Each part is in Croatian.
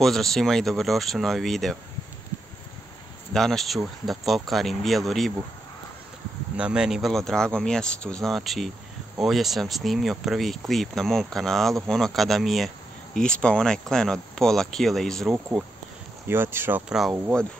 Pozdrav svima i dobrodošli u novi video. Danas ću da plovkarim bijelu ribu na meni vrlo drago mjestu, znači ovdje sam snimio prvi klip na mom kanalu, ono kada mi je ispao onaj klen od pola kile iz ruku i otišao pravo u vodu.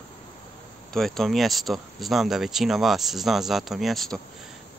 To je to mjesto, znam da većina vas zna za to mjesto.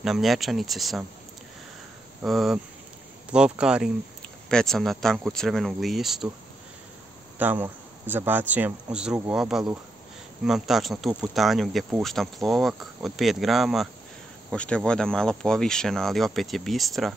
Na mlječanice sam. E, plovkarim, pecam na tanku crvenu listu tamo zabacujem uz drugu obalu. Imam tačno tu putanju gdje puštam plovak od 5 grama, pošto je voda malo povišena, ali opet je bistra.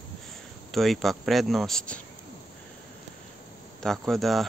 To je ipak prednost. Tako da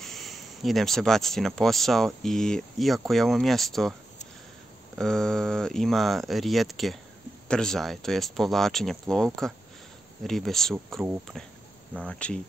idem se baciti na posao i iako je ovo mjesto e, ima rijetke trzaje, to jest povlačenje plovka, ribe su krupne. Znači,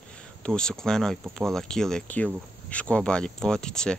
tu su klenovi po pola kile, kilu, škobalji, potice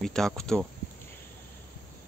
i tako to.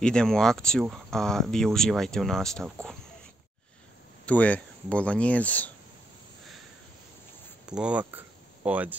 Idemo u akciju, a vi uživajte u nastavku. Tu je bolonjez, plovak od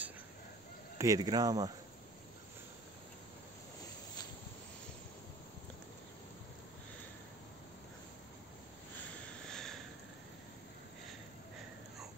5 grama.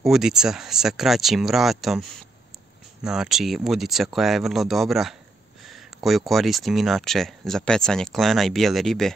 Udica sa kraćim vratom, Znači, vudica koja je vrlo dobra, koju koristim inače za pecanje klena i bijele ribe.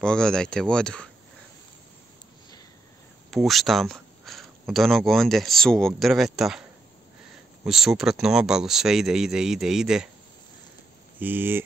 Pogledajte vodu. Puštam od onog onde suvog drveta uz suprotnu obalu sve ide, ide, ide, ide. I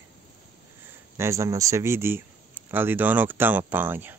ne znam jel se vidi, ali do onog tamo panja.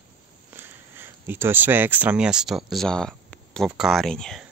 I to je sve ekstra mjesto za plovkarenje.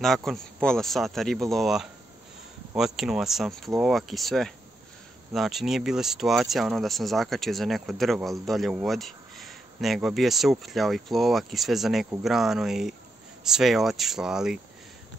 Nakon pola sata ribolova otkinuo sam plovak i sve. Znači nije bila situacija ono da sam zakačio za neko drvo ali dolje u vodi. Nego bio se upljao i plovak i sve za neku granu i sve je otišlo ali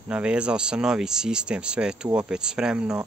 navezao sam novi sistem, sve je tu opet spremno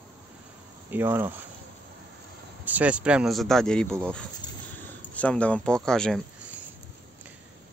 i ono sve je spremno za dalje ribolov. Samo da vam pokažem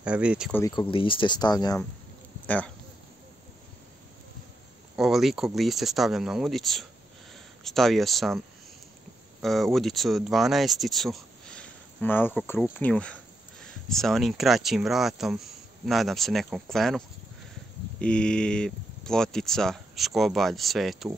Evo vidite koliko gliste stavljam. Evo ovoliko gliste stavljam na udicu. Stavio sam e, udicu 12 malo krupniju, sa onim kraćim vratom, nadam se nekom klenu. I plotica, škobalj, sve je tu.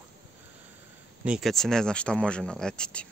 Nikad se ne zna šta može naletiti.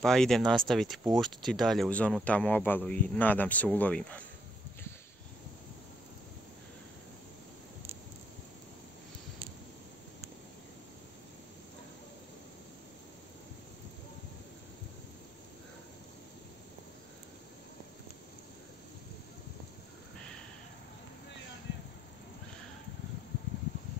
Pa idem nastaviti puštati dalje uz onu tamo obalu i nadam se ulovima.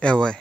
Evo je.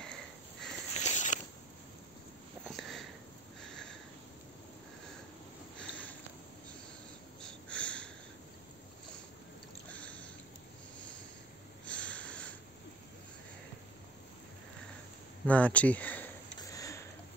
Znači,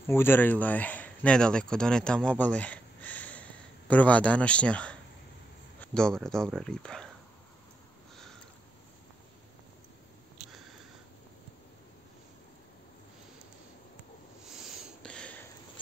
udarila je nedaleko do one tamo obale. Prva današnja. Dobra, dobra riba.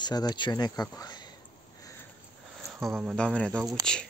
Sada ću je nekako ovamo do mene dovući.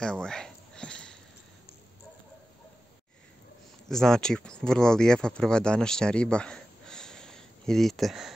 Evo je. Znači, vrlo lijepa prva današnja riba. Idite.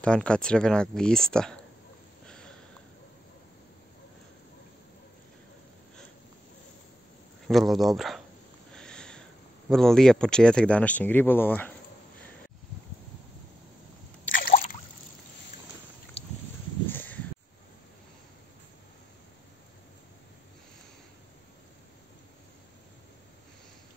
Tanka crvena glista. Vrlo dobro. Vrlo lijep početak današnjeg ribolova.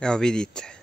Evo vidite,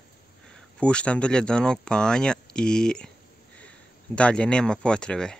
puštam dolje do onog panja i dalje nema potrebe.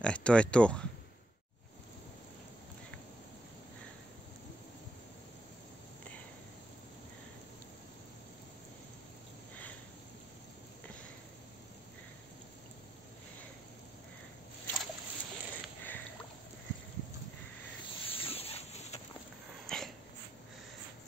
E, to je to.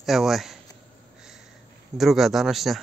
Evo je druga današnja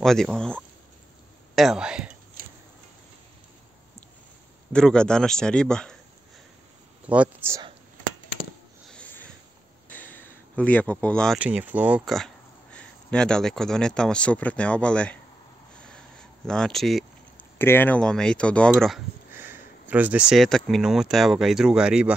Odi ono. Evo je. Druga današnja riba. Plotica. Lijepo povlačenje plovka. Nedaleko do ne tamo suprotne obale. Znači, krenulo me i to dobro. Kroz desetak minuta, evo ga i druga riba.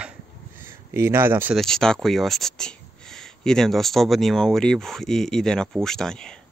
I nadam se da će tako i ostati. Idem da oslobodim ovu ribu i ide na puštanje.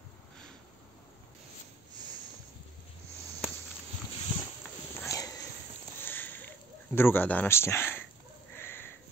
Druga današnja.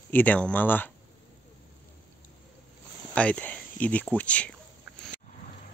Idemo mala. Ajde, idi kući.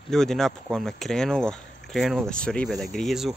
Ljudi, napokon me krenulo. Krenule su ribe da grizu.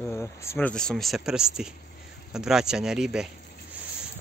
E, smrzli su mi se prsti od vraćanja ribe.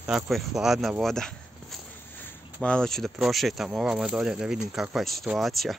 Tako je hladna voda. Malo ću da prošetam ovamo dolje da vidim kakva je situacija.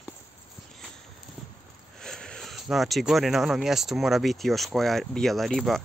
Znači, gore na onom mjestu mora biti još koja bijela riba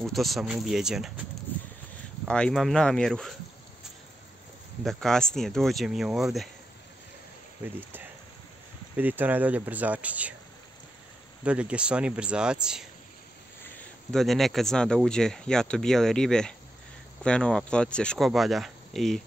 u to sam ubijeđen. A imam namjeru da kasnije dođem i ovdje. Vidite. Vidite onaj dolje brzačić. Dolje gdje su oni brzaci. Dolje nekad zna da uđe jato bijele ribe, klenova, ploce, škobalja i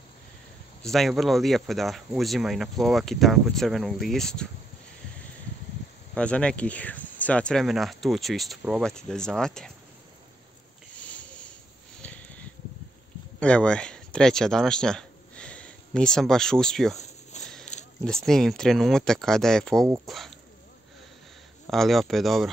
znaju vrlo lijepo da uzimaju na plovak i tanku crvenu listu. Pa za nekih sat vremena tu ću isto probati da znate. Evo je, treća današnja. Nisam baš uspio da snimim trenutak kada je povukla. Ali opet dobro.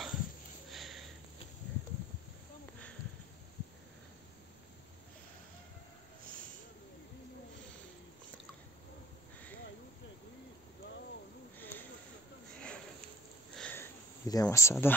Idemo sada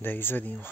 da izvadimo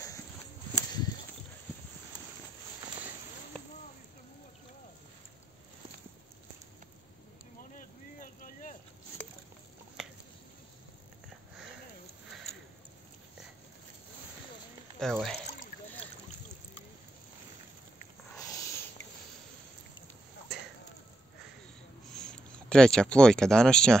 Treća plojka današnja.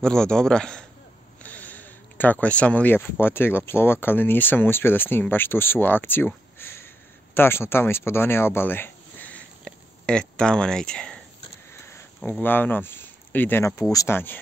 Vrlo dobra. Kako je samo lijepo potegla plovak, ali nisam uspio da snimim baš tu svu akciju. Tačno tamo ispod one obale. E, tamo ne ide. Uglavnom, ide na puštanje.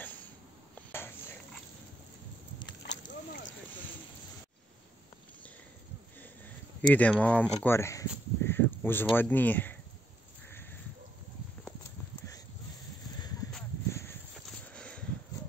Idemo ovamo gore, uzvodnije.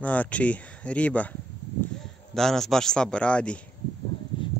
Znači, riba danas baš slabo radi,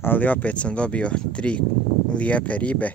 ali opet sam dobio tri lijepe ribe.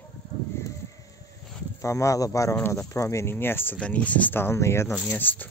Pa malo bar ono da promijenim mjesto, da nisam stalno na jednom mjestu.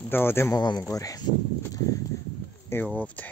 Da odemo ovamo gore. Evo ovdje.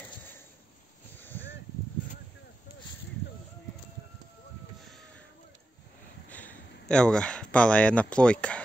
Evo ga, pala je jedna plojka.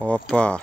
Opa.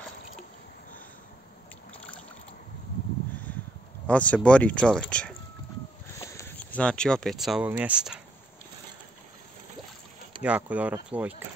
Ali se bori čoveče. Znači opet sa ovog mjesta. Jako dobra plojka.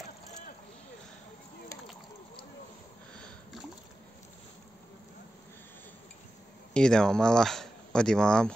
Idemo mala, odi vamo.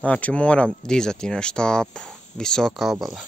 Znači moram dizati na štapu, visoka obala.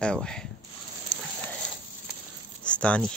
Evo je. Stani.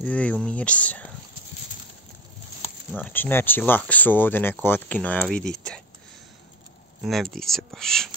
Ej, umir se. Znači, neći lak su ovdje neko otkino, ja vidite. Ne vidi se baš.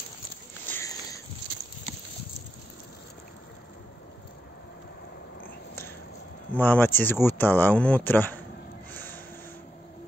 Mamac je zgutala unutra.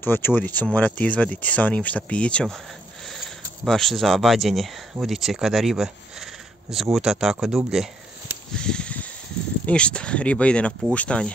To će udicu morati izvaditi sa onim štapićom. Baš za vađenje udice kada riba zguta tako dublje. Ništa, riba ide na puštanje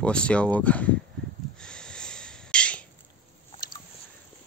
poslije ovoga.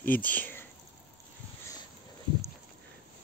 Idi.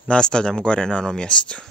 Nastavljam gore na onom mjestu.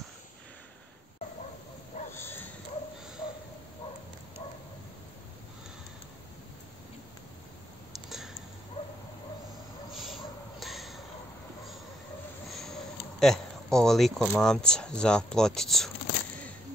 E, ovoliko mamca za ploticu.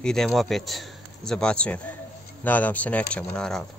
Idem opet, zabacujem. Nadam se nečemu, naravno.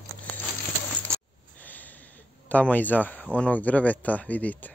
Tamo iza onog drveta, vidite.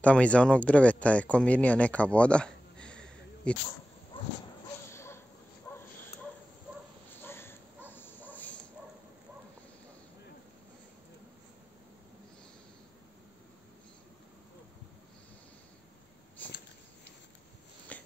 Tamo iza onog drveta je komirnija neka voda. I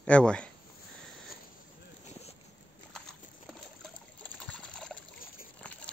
Evo je.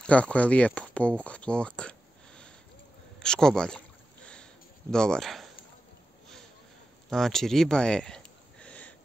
Kako je lijepo povuk plovak. Škobalj. Dobar. Znači riba je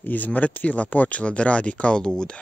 iz mrtvila počela da radi kao luda.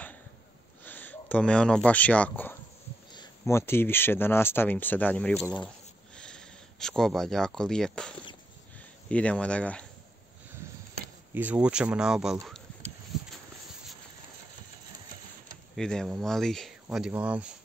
To me ono baš jako motiviše da nastavim sa daljim ribolovom. Škobalj, jako lijep. Idemo da ga izvučemo na obalu. Idemo mali, odi vam.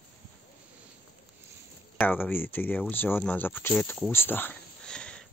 Evo ga vidite gdje je uzeo odmah za početak usta.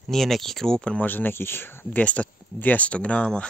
Nije neki krupan, možda nekih 200, 200 grama.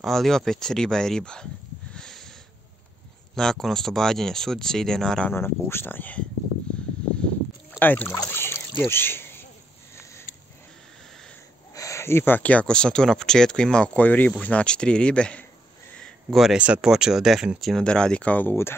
Ali opet riba je riba. Nakon oslobađanja sudice ide naravno na puštanje. Ajde mali, bježi. Ipak, iako sam tu na početku imao koju ribu, znači tri ribe, gore je sad počelo definitivno da radi kao luda.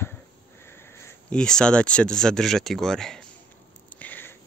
I sada će se zadržati gore.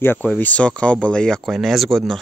Iako je visoka obala, iako je nezgodno,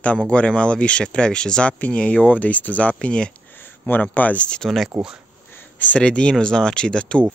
tamo gore malo više previše zapinje i ovdje isto zapinje. Moram paziti tu neku sredinu, znači da tu.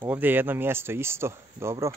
Ovdje je jedno mjesto isto, dobro.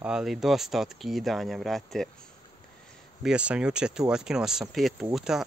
Ali dosta otkidanja, brate. Bio sam juče tu, otkinuo sam pet puta.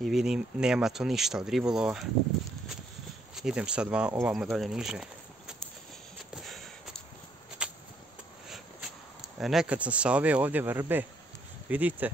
I vidim, nema tu ništa od ribolova. Idem sad ovamo dalje niže. Nekad sam sa ove ovdje vrbe, vidite,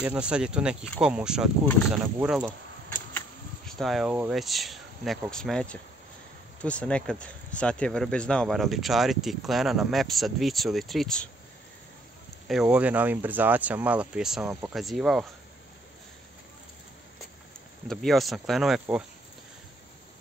jedno sad je tu nekih komuša od kuruza naguralo. Šta je ovo već nekog smeća. Tu sam nekad sa te vrbe znao varaličariti klena na mepsa, dvicu ili tricu. Evo ovdje na ovim brzacima, malo prije sam vam pokazivao. Dobijao sam klenove po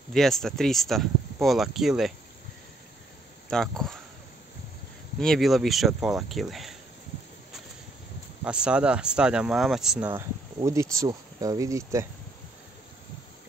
200, 300, pola kile. Tako. Nije bilo više od pola kile. A sada stavljam mamac na udicu, evo vidite.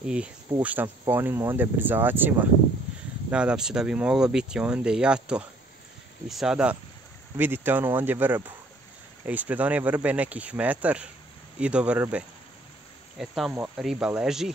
I puštam po onim onde brzacima. Nadam se da bi moglo biti onde jato. I sada vidite onu ondje vrbu. E, ispred one vrbe nekih metar i do vrbe. E tamo riba leži.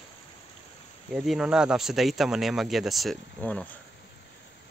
Jedino nadam se da i tamo nema gdje da se, ono,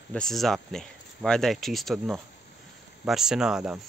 da se zapne. Valjda je čisto dno. Bar se nadam.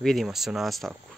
Vidimo se u nastavku.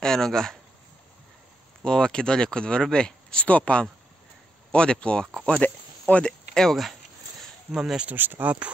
Eno ga. Plovak je dolje kod vrbe. Stopam. Ode plovak. Ode. Ode. Evo ga. Imam nešto na štapu.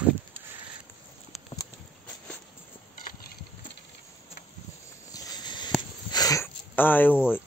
Aj, oj.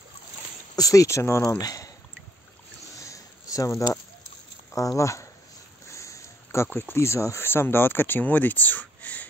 Sličan onome. Samo da... Ala. Kako je klizav. Samo da otkačim udicu.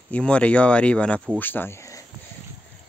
I more i ova riba na puštanje.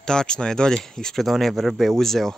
Tačno je dolje ispred one vrbe uzeo.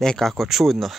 Nekako čudno.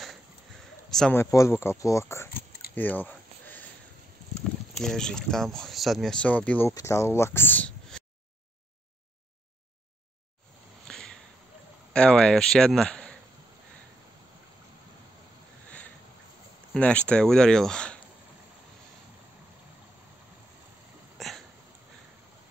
Samo je podvukao plok. I ovo. Bježi tamo. Sad mi je se ovo bilo upitljalo u laks. Evo je još jedna. Nešto je udarilo.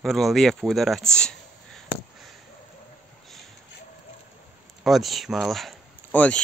Vrlo lijep udarac. Odi, mala. Odi.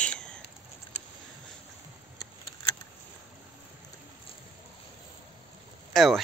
Evo je.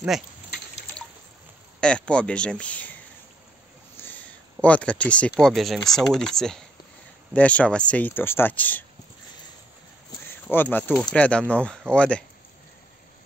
Ne. E, pobježe mi. Otkači se i pobježe mi sa udice. Dešava se i to, šta ćeš? Odmah tu predamnom ode.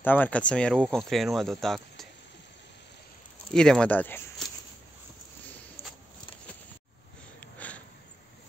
Taman kad sam je rukom krenuo dotaknuti. Idemo dalje.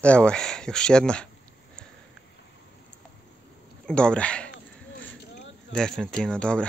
Evo je, još jedna. Dobra. Definitivno dobra.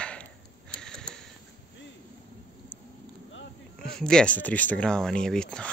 200-300 grama, nije bitno.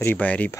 Riba je riba.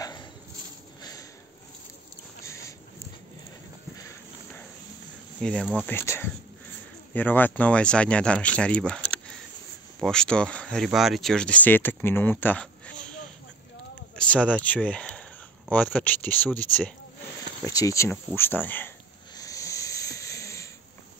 Idemo opet. Vjerovatno ovo je zadnja današnja riba. Pošto ribarit još desetak minuta. Sada ću je otkačiti sudice. Već će ići na puštanje.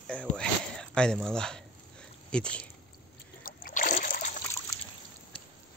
Evo je. Ajde mala. Idi.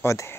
Ode.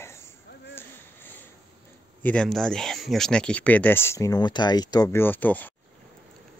Idem dalje. Još nekih 5-10 minuta i to bilo to.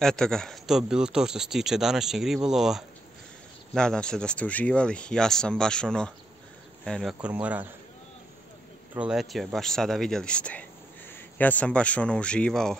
Eto ga, to bi bilo to što se tiče današnjeg ribolova. Nadam se da ste uživali. Ja sam baš ono, eno ga kormoran. Proletio je baš sada, vidjeli ste. Ja sam baš ono uživao.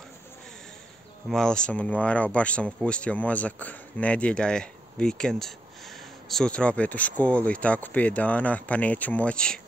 Malo sam odmarao, baš sam opustio mozak. Nedjelja je, vikend. Sutra opet u školu i tako 5 dana, pa neću moći.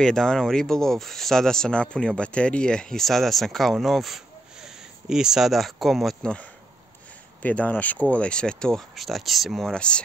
5 dana u ribolov, sada sam napunio baterije i sada sam kao nov. I sada komotno 5 dana škola i sve to, šta će se, mora se.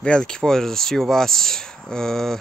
Veliki pozdrav za svi u vas. E,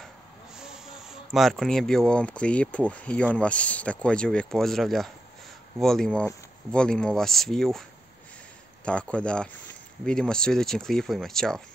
Marko nije bio u ovom klipu i on vas također uvijek pozdravlja. Volimo, volimo vas sviju. Tako da vidimo se u idućim klipovima. Ćao.